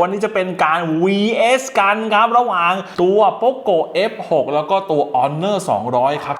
วันนี้จะเป็นการ vs กันครับระหว่างตัว POCO F6 แล้วก็ตัว Honor 200 ครับ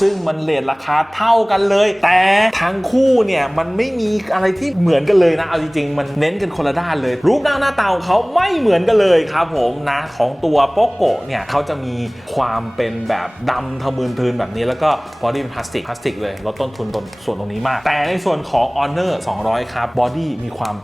ซึ่งมันเลทราคาเท่ากันเลย แต่ทั้งคู่เนี่ยมันไม่มีอะไรที่เหมือนกันเลยนะ เอาจริงๆ มันเน้นกันคนละด้านเลย รูปหน้าหน้าตาของเขาไม่เหมือนกันเลยครับผมนะของตัวโปโกเนี่ยเขาจะมีความเป็นแบบดำทะมึนทืนแบบนี้แล้วก็บอดี้เป็นพลาสติกพลาสติกเลยลดต้นทุนตรงส่วนตรงนี้มาก แต่ในส่วนของ Honor 200 ครับบอดี้มีความ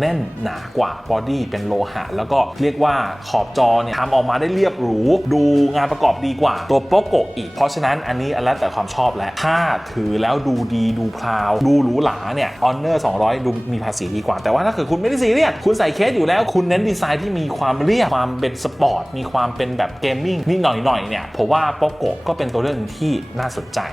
แน่นหนากว่าบอดี้เป็นโลหะ แล้วก็เรียกว่าขอบจอเนี่ยทำออกมาได้เรียบหรู ดูงานประกอบดีกว่า ตัวโปโกอีก เพราะฉะนั้นอันนี้อันแล้วแต่ความชอบแล้วถ้าถือแล้วดูดีดูพราว ดูหรูหราเนี่ย Honor 200 ดูมีภาษีดีกว่า แต่ว่าถ้าเกิดคุณไม่ได้ซีเรียสคุณใส่เคสอยู่แล้วคุณเน้นดีไซน์ที่มีความเรียบความเป็นสปอร์ตมีความเป็นแบบเกมมิ่งนิดหน่อยๆเนี่ยผมว่าโปโกก็เป็นตัวเลือกหนึ่งที่น่าสนใจ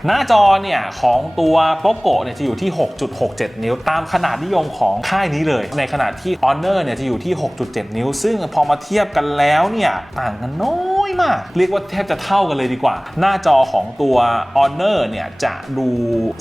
หน้าจอเนี่ยของตัวโปโกเนี่ยจะอยู่ที่ 6.67 นิ้วตามขนาดนิยมของค่ายนี้เลยในขณะที่ Honor เนี่ยจะอยู่ที่ 6.7 นิ้ว ซึ่งพอมาเทียบกันแล้วเนี่ยต่างกันน้อย มาก เรียกว่าแทบจะเท่ากันเลยดีกว่า หน้าจอของตัว Honor เนี่ยจะดู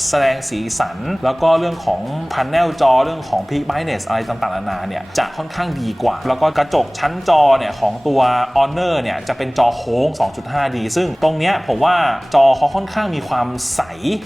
แสดงสีสัน แล้วก็เรื่องของพันแนลจอเรื่องของ Peak Brightness อะไรต่างๆนานาเนี่ยจะค่อนข้างดีกว่า แล้วก็กระจกชั้นจอเนี่ยของตัว Honor เนี่ยจะเป็นจอโค้ง 2.5D ซึ่งตรงเนี้ยผมว่าจอเขาค่อนข้างมีความใส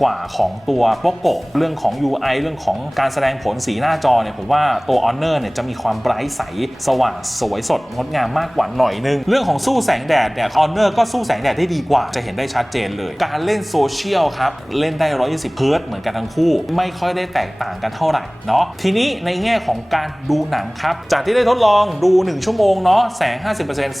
กว่าของตัว POCO เรื่องของ UI เรื่องของการแสดงผลสีหน้าจอเนี่ยผมว่าตัว Honor เนี่ยจะมีความไบรท์ใสสว่างสวยสดงดงามมากกว่าหน่อยนึง เรื่องของสู้แสงแดดเนี่ย Honor ก็สู้แสงแดดได้ดีกว่า จะเห็นได้ชัดเจนเลย การเล่นโซเชียลครับ เล่นได้ 120เฮิร์ตเหมือนกันทั้งคู่ ไม่ค่อยได้แตกต่างกันเท่าไหร่เนาะทีนี้ในแง่ของการดูหนังครับ จากที่ได้ทดลองดู 1 ชั่วโมงเนาะแสง 50%เ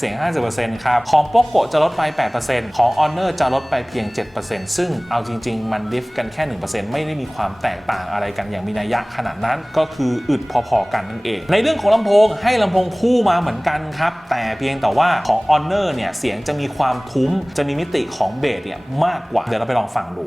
สียง 50%ครับ ของ POCO จะลดไป 8%ของ Honor จะลดไปเพียง 7%ซึ่งเอาจริง ๆ มันดิฟกันแค่ 1%ไม่ได้มีความแตกต่างอะไรกันอย่างมีนัยยะขนาดนั้นก็คืออึดพอๆกันนั่นเอง ในเรื่องของลำโพงให้ลำโพงคู่มาเหมือนกันครับแต่เพียงแต่ว่าของ Honor เนี่ยเสียงจะมีความทุ้ม จะมีมิติของเบสเนี่ยมากกว่า เดี๋ยวเราไปลองฟังดู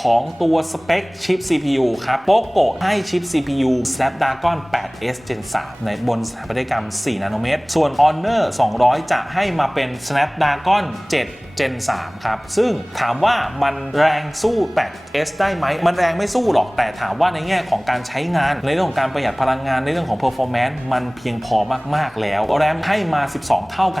ของตัวสเปคชิป CPU ครับโปโกให้ชิป CPU Snapdragon 8S Gen 3 ในบนสถาปัตยกรรม 4 นาโนเมตร ส่วน Honor 200 จะให้มาเป็น Snapdragon 7 Gen 3 ครับ ซึ่งถามว่ามันแรงสู้ 8S ได้ไหม มันแรงไม่สู้หรอก แต่ถามว่าในแง่ของการใช้งาน ในเรื่องของการประหยัดพลังงาน ในเรื่องของ performance มันเพียงพอมาก ๆ แล้ว แรมให้มา 12 เท่ากั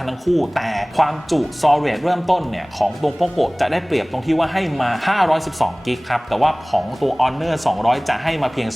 นทั้งคู่ แต่ความจุ storage เริ่มต้นเนี่ย ของตัว POCO จะได้เปรียบตรงที่ว่าให้มา 512 กิกครับ แต่ว่าของตัว Honor 200 จะให้มาเพียง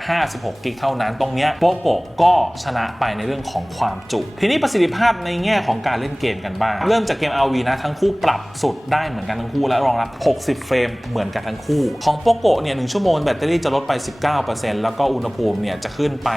256 กิกเท่านั้น ตรงเนี้ย POCO ก็ชนะไปในเรื่องของความจุ ทีนี้ประสิทธิภาพในแง่ของการเล่นเกมกันบ้าง เริ่มจากเกม RV นะทั้งคู่ปรับสุดได้เหมือนกันทั้งคู่ และรองรับ 60 เฟรมเหมือนกันทั้งคู่ ของ POCO เนี่ย1ชั่วโมงแบตเตอรี่จะลดไป 19%แล้วก็อุณหภูมิเนี่ยจะขึ้นไป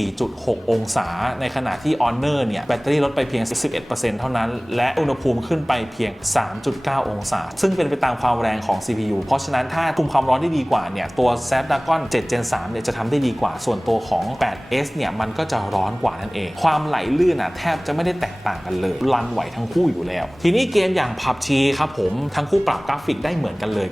4.6 องศา ในขณะที่ Honor เนี่ยแบตเตอรี่ลดไปเพียง 11%เท่านั้น และอุณหภูมิขึ้นไปเพียง 3.9 องศา ซึ่งเป็นไปตามความแรงของ CPU เพราะฉะนั้นถ้าคุมความร้อนได้ดีกว่าเนี่ยตัว Snapdragon 7 Gen 3เนี่ยจะทำได้ดีกว่าส่วนตัวของ 8S เนี่ยมันก็จะร้อนกว่านั่นเอง ความไหลลื่นอะแทบจะไม่ได้แตกต่างกันเลยรันไหวทั้งคู่อยู่แล้ว ทีนี้เกมอย่าง PUBG ครับผม ทั้งคู่ปรับกราฟิกได้เหมือนกันเลย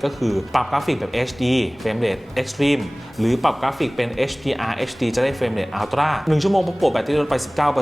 ก็คือปรับกราฟิกแบบ HD Frame Rate Extreme หรือปรับกราฟิกเป็น HDR HD จะได้ Frame Rate Ultra 1 ชั่วโมงปุ๊บแบตเตอรี่ลดไป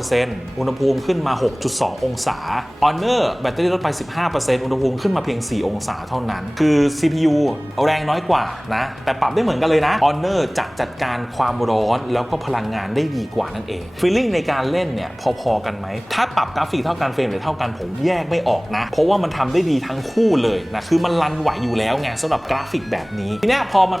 19%อุณหภูมิขึ้นมา 6.2 องศา Honor แบตเตอรี่ลดไป 15%อุณหภูมิขึ้นมาเพียง 4 องศาเท่านั้น คือ CPU แรงน้อยกว่านะ แต่ปรับได้เหมือนกันเลยนะ Honor จะจัดการความร้อนแล้วก็พลังงานได้ดีกว่านั่นเอง Feeling ในการเล่นเนี่ยพอๆกันไหมถ้าปรับกราฟิกเท่ากันเฟรมเรทเท่ากันผมแยกไม่ออกนะ เพราะว่ามันทำได้ดีทั้งคู่เลยนะคือมันรันไหวอยู่แล้วไงสำหรับกราฟิกแบบนี้ทีนี้พอมัน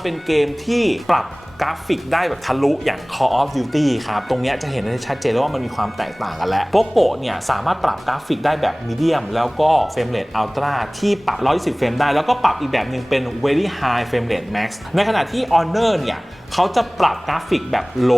เป็นเกมที่ปรับกราฟิกได้แบบทะลุอย่าง Call of Duty ครับ ตรงนี้จะเห็นได้ชัดเจนเลยว่ามันมีความแตกต่างกันแล้วโปโกเนี่ยสามารถปรับกราฟิกได้แบบมีเดียมแล้วก็เฟรมเรทอัลตร้าที่ปรับ 110 เฟรมได้ แล้วก็ปรับอีกแบบหนึ่งเป็น Very High Frame Rate Max ในขณะที่ Honor เนี่ยเขาจะปรับกราฟิกแบบโล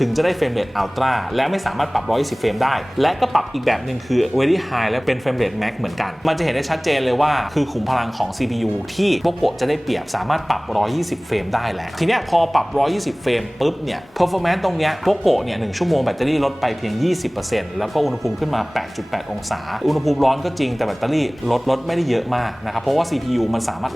ถึงจะได้เฟรมเรทอัลตร้าและไม่สามารถปรับ 120 เฟรมได้ และก็ปรับอีกแบบหนึ่งคือ very high และเป็นเฟรมเรทแม็กเหมือนกัน มันจะเห็นได้ชัดเจนเลยว่าคือขุมพลังของ CPU ที่โปโกจะได้เปรียบสามารถปรับ 120 เฟรมได้แล้ว ทีนี้พอปรับ 120 เฟรมปุ๊บเนี่ย performance ตรงเนี้ยโปโกเนี่ย1ชั่วโมงแบตเตอรี่ลดไปเพียง 20%แล้วก็อุณหภูมิขึ้นมา 8.8 องศา อุณหภูมิร้อนก็จริงแต่แบตเตอรี่ลดลดไม่ได้เยอะมากนะครับเพราะว่า CPU มันสามารถ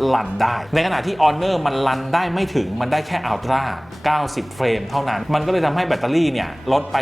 รันได้ ในขณะที่ Honor มันรันได้ไม่ถึงมันได้แค่ Ultra 90 เฟรมเท่านั้น มันก็เลยทำให้แบตเตอรี่เนี่ยลดไป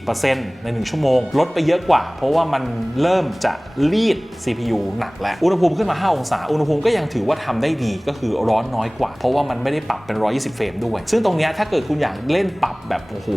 24%ใน 1 ชั่วโมง ลดไปเยอะกว่า เพราะว่ามันเริ่มจะรีด CPU หนักแล้ว อุณหภูมิขึ้นมา 5 องศา อุณหภูมิก็ยังถือว่าทำได้ดีก็คือร้อนน้อยกว่า เพราะว่ามันไม่ได้ปรับเป็น 120 เฟรมด้วย ซึ่งตรงนี้ถ้าเกิดคุณอยากเล่นปรับแบบโอ้โห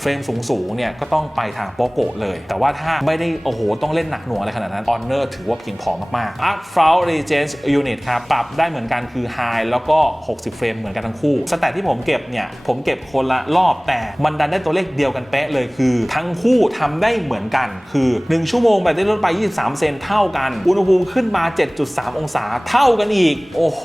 เฟรมสูงๆเนี่ยก็ต้องไปทางโปโกเลย แต่ว่าถ้าไม่ได้โอ้โหต้องเล่นหนักหน่วงอะไรขนาดนั้น Honor ถือว่าเพียงพอมากๆ Art f l o w Regence Unit ครับปรับได้เหมือนกันคือ High แล้วก็ 60 เฟรมเหมือนกันทั้งคู่สแตทที่ผมเก็บเนี่ยผมเก็บคนละรอบแต่มันดันได้ตัวเลขเดียวกันเป๊ะเลยคือ ทั้งคู่ทำได้เหมือนกัน คือ 1 ชั่วโมงแบตเตอรี่ลดไป 23 เซนเท่ากัน อุณหภูมิขึ้นมา 7.3 องศาเท่ากันอีก โอ้โห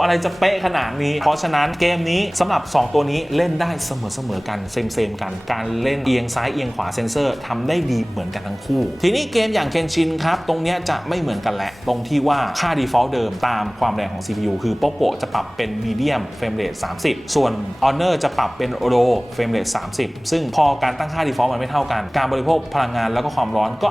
อะไรจะเป๊ะขนาดนี้ เพราะฉะนั้นเกมนี้สำหรับ 2 ตัวนี้เล่นได้เสมอๆกันเซมๆกัน การเล่นเอียงซ้ายเอียงขวาเซนเซอร์ทำได้ดีเหมือนกันทั้งคู่ ทีนี้เกมอย่างเคนชินครับตรงเนี้ยจะไม่เหมือนกันแหละ ตรงที่ว่าค่า default เดิมตามความแรงของ CPU คือโปโกจะปรับเป็น medium frame rate 30 ส่วน Honor จะปรับเป็น low frame rate 30 ซึ่งพอการตั้งค่า default มันไม่เท่ากัน การบริโภคพลังงานแล้วก็ความร้อนก็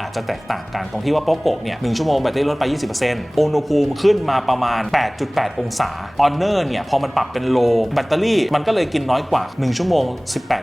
อาจจะแตกต่างกันตรงที่ว่าโปโกเนี่ย1ชั่วโมงแบตเตอรี่ลดไป 20%อุณหภูมิขึ้นมาประมาณ 8.8 องศา Honor เนี่ยพอมันปรับเป็น low แบตเตอรี่มันก็เลยกินน้อยกว่า 1 ชั่วโมง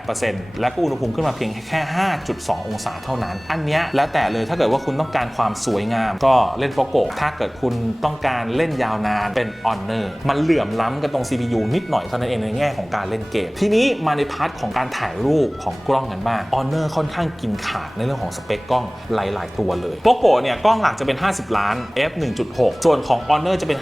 18%แล้วก็อุณหภูมิขึ้นมาเพียงแค่ 5.2 องศาเท่านั้น อันเนี้ยแล้วแต่เลยถ้าเกิดว่าคุณต้องการความสวยงาม ก็เล่นโปโกถ้าเกิดคุณต้องการเล่นยาวนานเป็น Honor มันเหลื่อมล้ำกันตรง CPU นิดหน่อยเท่านั้นเองในแง่ของการเล่นเกม ทีนี้มาในพาร์ทของการถ่ายรูปของกล้องกันบ้าง Honor ค่อนข้างกินขาดในเรื่องของสเปคกล้องหลาย ๆ ตัวเลยโปโกเนี่ยกล้องหลักจะเป็น 50 ล้าน f 1.6 ส่วนของ Honor จะเป็น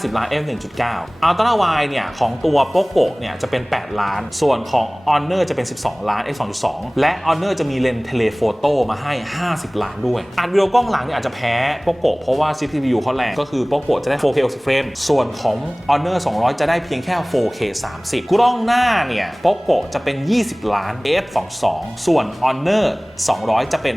50 ล้าน f 1.9 Ultra Wide เนี่ยของตัวโปโกเนี่ยจะเป็น 8 ล้าน ส่วนของ Honor จะเป็น 12 ล้าน f 2.2 และ Honor จะมีเลนส์เทเลโฟโต้มาให้ 50 ล้านด้วย อัดวิดีโอกล้องหลังเนี่ยอาจจะแพ้โปโกเพราะว่า CPU เขาแรงก็คือโปโกจะได้ 4K 60เฟรมส่วนของ Honor 200 จะได้เพียงแค่ 4K 30 กล้องหน้าเนี่ยโปโกจะเป็น 20 ล้าน f 2.2 ส่วน Honor 200 จะเป็น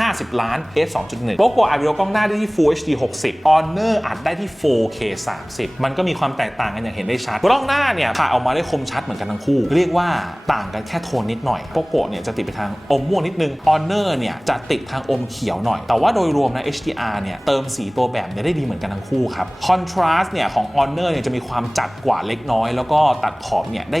50 ล้าน f 2.1 โปโกอัดวิดีโอกล้องหน้าได้ที่ Full HD 60 Honor อัดได้ที่ 4K 30 มันก็มีความแตกต่างกันอย่างเห็นได้ชัดกล้องหน้าเนี่ยถ่ายออกมาได้คมชัดเหมือนกันทั้งคู่ เรียกว่าต่างกันแค่โทนนิดหน่อยโปโกเนี่ยจะติดไปทางอมม่วงนิดนึง Honor เนี่ยจะติดทางอมเขียวหน่อย แต่ว่าโดยรวมนะ HDR เนี่ยเติมสีตัวแบบเนี่ยได้ดีเหมือนกันทั้งคู่ครับ Contrast เนี่ยของ Honor เนี่ยจะมีความจัดกว่าเล็กน้อย แล้วก็ตัดขอบเนี่ยได้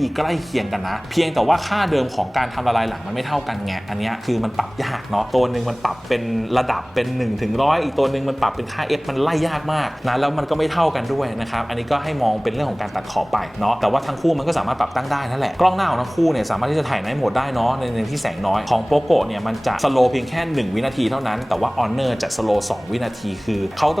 ดีใกล้เคียงกันนะ เพียงแต่ว่าค่าเดิมของการทำละลายหลังมันไม่เท่ากันไงอันนี้คือมันปรับยากเนาะตัวหนึ่งมันปรับเป็นระดับเป็น1ถึงร้อยอีกตัวหนึ่งมันปรับเป็นค่า f มันไล่ยากมากนะแล้วมันก็ไม่เท่ากันด้วยนะครับอันนี้ก็ให้มองเป็นเรื่องของการตัดขอบไปเนาะแต่ว่าทั้งคู่มันก็สามารถปรับตั้งได้นั่นแหละกล้องหน้าของทั้งคู่เนี่ยสามารถที่จะถ่ายในโหมดได้เนาะในในที่แสงน้อยของโปโกเนี่ยมันจะสโลเพียงแค่ 1 วินาทีเท่านั้น แต่ว่า Honor จะสโล2วินาที คือเขาต้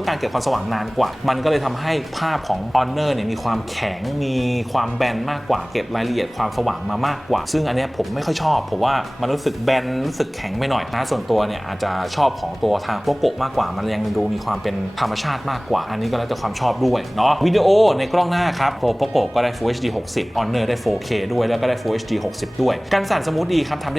องการเก็บความสว่างนานกว่า มันก็เลยทำให้ภาพของ Honor เนี่ยมีความแข็งมีความแบนมากกว่าเก็บรายละเอียดความสว่างมามากกว่า ซึ่งอันนี้ผมไม่ค่อยชอบผมว่ามันรู้สึกแบนรู้สึกแข็งไปหน่อยนะส่วนตัวเนี่ยอาจจะชอบของตัวทางโปโกมากกว่า มันยังดูมีความเป็นธรรมชาติมากกว่า อันนี้ก็แล้วแต่ความชอบด้วยเนาะวิดีโอในกล้องหน้าครับตัวโปโกก็ได้ Full HD 60 Honor ได้ 4K ด้วยแล้วก็ได้ Full HD 60 ด้วย การสั่นสมูทดีครับทำไ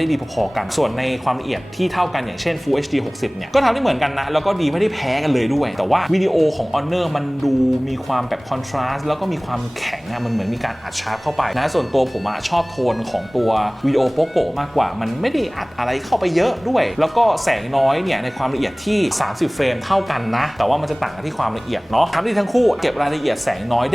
ด้ดีพอๆกัน ส่วนในความละเอียดที่เท่ากันอย่างเช่น Full HD 60 เนี่ยก็ทำได้เหมือนกันนะ แล้วก็ดีไม่ได้แพ้กันเลยด้วย แต่ว่าวิดีโอของ Honor มันดูมีความแบบคอนทราสต์แล้วก็มีความแข็งอะมันเหมือนมีการอัดชาร์ปเข้าไปนะส่วนตัวผมอะชอบโทนของตัววิดีโอโปโกมากกว่า มันไม่ได้อัดอะไรเข้าไปเยอะด้วย แล้วก็แสงน้อยเนี่ยในความละเอียดที่ 30 เฟรมเท่ากันนะ แต่ว่ามันจะต่างกันที่ความละเอียดเนาะทำได้ทั้งคู่เก็บรายละเอียดแสงน้อยไ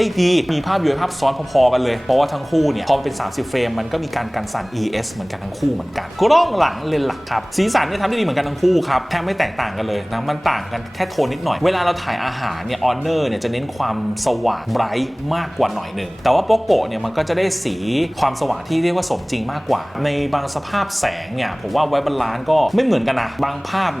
ด้ดี มีภาพย้อยภาพซ้อนพอๆกันเลย เพราะว่าทั้งคู่เนี่ยพอเป็น 30 เฟรมมันก็มีการกันสั่น ES เหมือนกันทั้งคู่เหมือนกันกล้องหลังเลนหลักครับสีสันเนี่ยทำได้ดีเหมือนกันทั้งคู่ครับแทบไม่แตกต่างกันเลยนะมันต่างกันแค่โทนนิดหน่อยเวลาเราถ่ายอาหารเนี่ยออเนอร์เนี่ยจะเน้นความสว่างไบรท์มากกว่าหน่อยหนึ่งแต่ว่าโปโกเนี่ยมันก็จะได้สีความสว่างที่เรียกว่าสมจริงมากกว่า ในบางสภาพแสงเนี่ยผมว่าไว้บาลานซ์ก็ไม่เหมือนกันนะบางภาพเ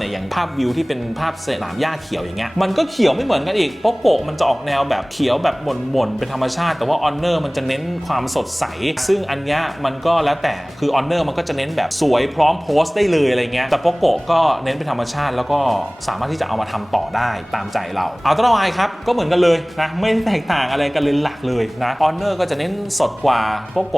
นี่ยอย่างภาพวิวที่เป็นภาพสนามหญ้าเขียวอย่างเงี้ยมันก็เขียวไม่เหมือนกันอีกโปโกมันจะออกแนวแบบเขียวแบบหม่นๆเป็นธรรมชาติ แต่ว่าออนเนอร์มันจะเน้นความสดใส ซึ่งอันเนี้ยมันก็แล้วแต่คือออนเนอร์มันก็จะเน้นแบบสวยพร้อมโพสต์ได้เลยอะไรเงี้ยแต่โปโกก็เน้นเป็นธรรมชาติ แล้วก็สามารถที่จะเอามาทำต่อได้ตามใจเราอัลตร้าไวครับก็เหมือนกันเลยนะไม่แตกต่างอะไรกันเลยหลักเลยนะออนเนอร์ก็จะเน้นสดกว่าโปโก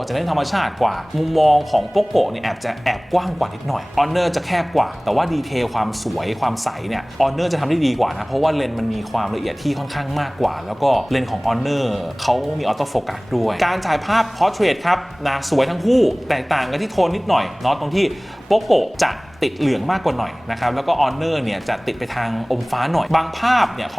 ก็จะเน้นวยธรรมชาติกว่า มุมมองของโปโกเนี่ยแอบจะแอบกว้างกว่านิดหน่อยออนเนอร์จะแคบกว่า แต่ว่าดีเทลความสวยความใสเนี่ยออนเนอร์จะทำได้ดีกว่านะ เพราะว่าเลนส์มันมีความละเอียดที่ค่อนข้างมากกว่า แล้วก็เลนส์ของ Honor เขามีออโต้โฟกัสด้วย การถ่ายภาพพอร์เทรตครับนะสวยทั้งคู่แตกต่างกันที่โทนนิดหน่อยเนาะตรงที่โปโกจะ ติดเหลืองมากกว่าหน่อยนะครับแล้วก็ Honor เนี่ยจะติดไปทางอมฟ้าหน่อย บางภาพเนี่ยข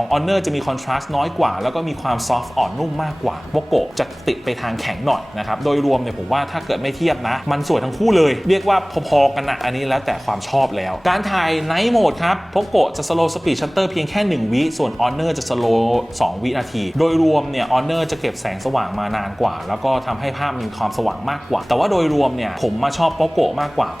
อง Honor จะมีคอนทราสต์น้อยกว่า แล้วก็มีความซอฟต์อ่อนนุ่มมากกว่าโปโกจะติดไปทางแข็งหน่อยนะครับโดยรวมเนี่ยผมว่าถ้าเกิดไม่เทียบนะ มันสวยทั้งคู่เลย เรียกว่าพอๆกันนะอันนี้แล้วแต่ความชอบแล้ว การถ่ายไนท์โหมดครับโปโกจะ slow speed shutter เพียงแค่ 1 วิส่วน Honor จะ slow 2วินาที โดยรวมเนี่ย Honor จะเก็บแสงสว่างมานานกว่า แล้วก็ทำให้ภาพมีความสว่างมากกว่า แต่ว่าโดยรวมเนี่ยผมมาชอบโปโกมากกว่า เ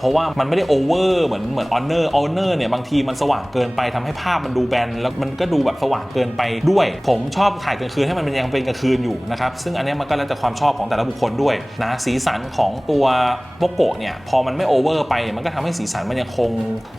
พราะว่ามันไม่ได้โอเวอร์เหมือนเหมือน Honor Honor เนอร์เนี่ยบางทีมันสว่างเกินไปทำให้ภาพมันดูแบนแล้วมันก็ดูแบบสว่างเกินไปด้วย ผมชอบถ่ายกลางคืนให้มันยังเป็นกลางคืนอยู่นะครับซึ่งอันนี้มันก็แล้วแต่ความชอบของแต่ละบุคคลด้วยนะสีสันของตัวโปโกเนี่ยพอมันไม่โอเวอร์ไปมันก็ทำให้สีสันมันยังคง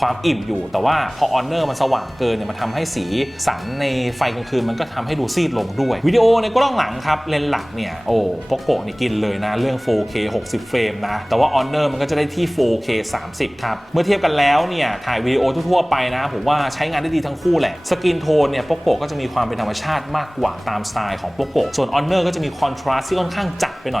ความอิ่มอยู่ แต่ว่าพอ Honor มันสว่างเกินเนี่ยมันทำให้สีสันในไฟกลางคืนมันก็ทำให้ดูซีดลงด้วย วิดีโอในกล้องหลังครับเลนหลักเนี่ยโอ้โปโกนี่กินเลยนะเรื่อง 4K 60 เฟรมนะแต่ว่า Honor มันก็จะได้ที่ 4K 30 ครับเมื่อเทียบกันแล้วเนี่ยถ่ายวิดีโอทั่วๆไปนะผมว่าใช้งานได้ดีทั้งคู่แหละสกินโทนเนี่ยโปโกก็จะมีความเป็นธรรมชาติมากกว่าตามสไตล์ของโปโกส่วน Honor ก็จะมีคอนทราสต์ที่ค่อนข้างจัดไปหน่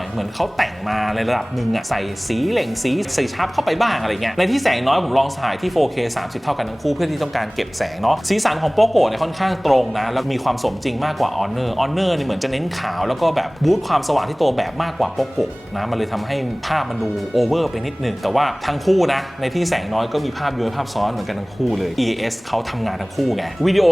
อยเหมือนเขาแต่งมาในระดับหนึ่งอะใส่สีเหล่งสีใสีชับเข้าไปบ้างอะไรเงี้ยในที่แสงน้อยผมลองถ่ายที่ 4K 30 เท่ากันทั้งคู่เพื่อที่ต้องการเก็บแสงเนาะสีสันของโปโกเนี่ยค่อนข้างตรงนะแล้วมีความสมจริงมากกว่า Honor Honor เนอร์เนี่ยเหมือนจะเน้นขาวแล้วก็แบบบูตความสว่างที่ตัวแบบมากกว่าโปโกนะมันเลยทำให้ภาพมันดูโอเวอร์ไปนิดหนึงแต่ว่าทั้งคู่นะในที่แสงน้อยก็มีภาพย้อยภาพซ้อนเหมือนกันทั้งคู่เลย ES เขาทำงานทั้งคู่ไงวิดีโอ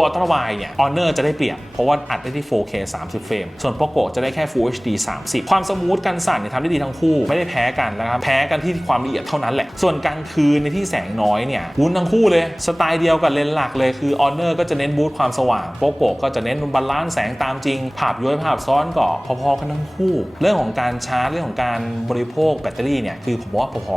อัลตร้าไวเนี่ย Honor จะได้เปรียบเพราะว่าอัดได้ที่ 4K 30 เฟรม ส่วน Poco จะได้แค่ Full HD 30 ความสมูทกันสั่นเนี่ยทำได้ดีทั้งคู่ไม่ได้แพ้กันนะครับแพ้กันที่ความละเอียดเท่านั้นแหละ ส่วนกลางคืนในที่แสงน้อยเนี่ยวุ้นทั้งคู่เลยสไตล์เดียวกับเลนส์หลักเลยคือ Honor ก็จะเน้นบูตความสว่าง Poco ก็จะเน้นบาลานซ์แสงตามจริง ภาพย้อยภาพซ้อนก็พอๆกันทั้งคู่ เรื่องของการชาร์จเรื่องของการบริโภคแบตเตอรี่เนี่ยคือผมว่าพอ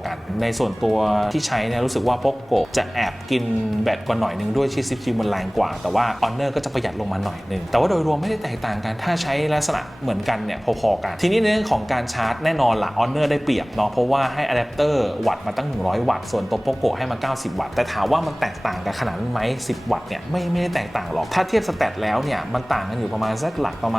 ๆกัน ในส่วนตัวที่ใช้เนี่ยรู้สึกว่า Poco จะแอบกินแบตกว่าหน่อยหนึงด้วยชิป CPU มันแรงกว่า แต่ว่า Honor ก็จะประหยัดลงมาหน่อยหนึง แต่ว่าโดยรวมไม่ได้แตกต่างกัน ถ้าใช้ลักษณะเหมือนกันเนี่ยพอๆกัน ทีนี้ในเรื่องของการชาร์จแน่นอนละ Honor ได้เปรียบเนาะ เพราะว่าให้อะแดปเตอร์วัตต์มาตั้ง 100 วัตต์ ส่วนตัว Poco ให้มา 90 วัตต์ แต่ถามว่ามันแตกต่างกันขนาดนั้นไหม10 วัตต์เนี่ยไม่ไม่ได้แตกต่างหรอก ถ้าเทียบสเตตแล้วเนี่ยมันต่างกันอยู่ประมาณสักหลักประม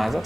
าณสัก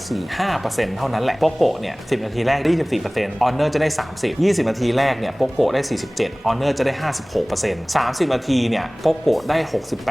4-5%เท่านั้นแหละ Poco เนี่ย10 นาทีแรกได้24% Honor จะได้ 30 20 นาทีแรกเนี่ย Poco ได้ 47 Honor จะได้ 56% 30 นาทีเนี่ย Poco ได้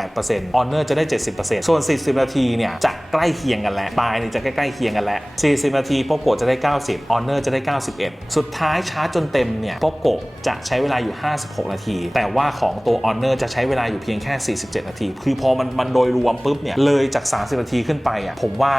68% Honor จะได้ 70%ส่วน 40 นาทีเนี่ยจะใกล้เคียงกันแล้วปลายนี่จะใกล้ๆเคียงกันแล้ว 40 นาที Poco จะได้ 90 Honor จะได้ 91 สุดท้ายชาร์จจนเต็มเนี่ย Poco จะใช้เวลาอยู่ 56 นาที แต่ว่าของตัว Honor จะใช้เวลาอยู่เพียงแค่ 47 นาที คือพอมันมันโดยรวมปุ๊บเนี่ยเลยจาก 30 นาทีขึ้นไปอะผมว่า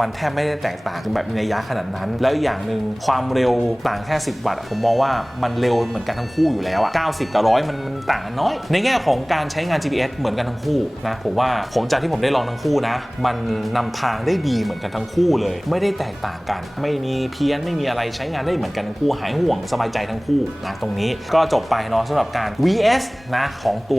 มันแทบไม่ได้แตกต่างกันแบบมีนัยยะขนาดนั้น แล้วอย่างหนึ่งความเร็วต่างแค่ 10 วัตต์ผมมองว่ามันเร็วเหมือนกันทั้งคู่อยู่แล้วอะ 90 กับ 100 มันมันต่างกันน้อย ในแง่ของการใช้งาน GPS เหมือนกันทั้งคู่นะผมว่าผมจากที่ผมได้ลองทั้งคู่นะ มันนำทางได้ดีเหมือนกันทั้งคู่เลย ไม่ได้แตกต่างกัน ไม่มีเพี้ยนไม่มีอะไรใช้งานได้เหมือนกันทั้งคู่หายห่วงสบายใจทั้งคู่นะตรงนี้ก็จบไปเนาะสำหรับการ VS นะของตั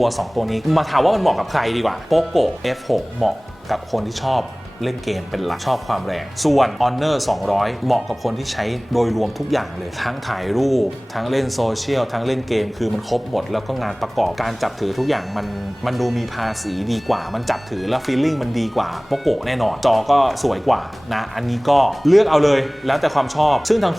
ว 2 ตัวนี้ มาถามว่ามันเหมาะกับใครดีกว่า Poco F6 เหมาะกับคนที่ชอบ เล่นเกมเป็นหลักชอบความแรง ส่วน Honor 200 เหมาะกับคนที่ใช้โดยรวมทุกอย่างเลย ทั้งถ่ายรูป ทั้งเล่นโซเชียล ทั้งเล่นเกม คือมันครบหมด แล้วก็งานประกอบการจับถือทุกอย่างมันมันดูมีภาษีดีกว่า มันจับถือแล้วฟีลลิ่งมันดีกว่าโปโกแน่นอน จอก็สวยกว่านะอันนี้ก็เลือกเอาเลยแล้วแต่ความชอบ ซึ่งทั้ง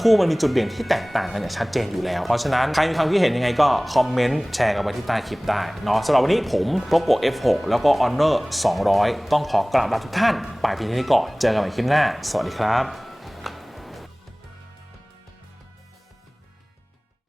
คู่มันมีจุดเด่นที่แตกต่างกันอย่างชัดเจนอยู่แล้ว เพราะฉะนั้นใครมีความคิดเห็นยังไงก็คอมเมนต์แชร์กันไว้ที่ใต้คลิปได้เนาะสำหรับวันนี้ผม Poco F6 แล้วก็ Honor 200 ต้องขอกราบลาทุกท่านไปเพีนี้ก่อน เจอกันใหม่คลิปหน้า สวัสดีครับ